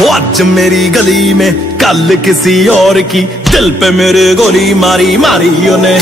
आज मेरी गली में, कल किसी और की। दिल पे मेरे गोली मारी मारी उन्हें।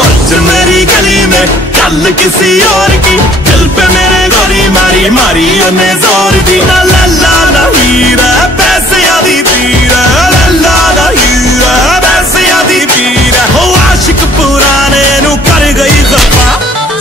आज मेरी गली में, कल किसी और की। दिल पे मेरे गोली मारी मारी उन्हें ज़ोर दी। ना लल्ला ना हीरा पैसे आदि पीर लल्ला ना हीरा पैसे आदि पीर हो, आशिक पुराने नु कर गई खफा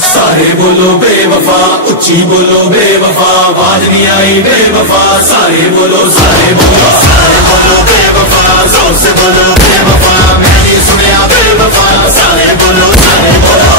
सारे बोलो बेवफा, उच्ची बोलो बेवफा आवाज़ नहीं आई बेवफा, सारे बोलो सारे बोलो सारे बोलो बेवफा, ज़ोर से बोलो बेवफा मैं नहीं सुनया बेवफा, सारे बोलो सारे बोलो।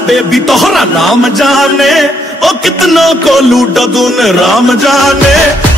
बेबी, तोहरा नाम जाने। ओ, कितनों को लूटा तूने राम जाने?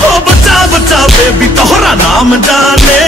ओ, बचा बचा बेबी तोहरा नाम जाने।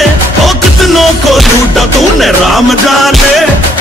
ओ, कितनों को लूटा तूने राम जाने?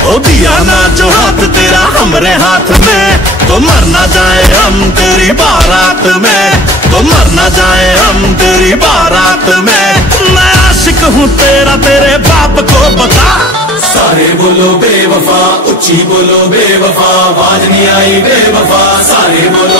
ओ दिया ना जो हाथ तेरा हमरे हाथ में तो मर ना जाए हम तेरी बारात में। तो मर ना जाए हम तेरी बारात में। मैं आशिक हूँ तेरा, तेरे बाप को बता। सारे बोलो बेवफा उच्ची बोलो बेवफा आवाज़ नहीं आई बेवफा सारे बोलो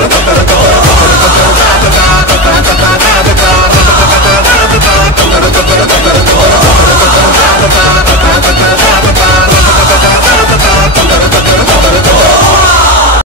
Pero, pero, pero.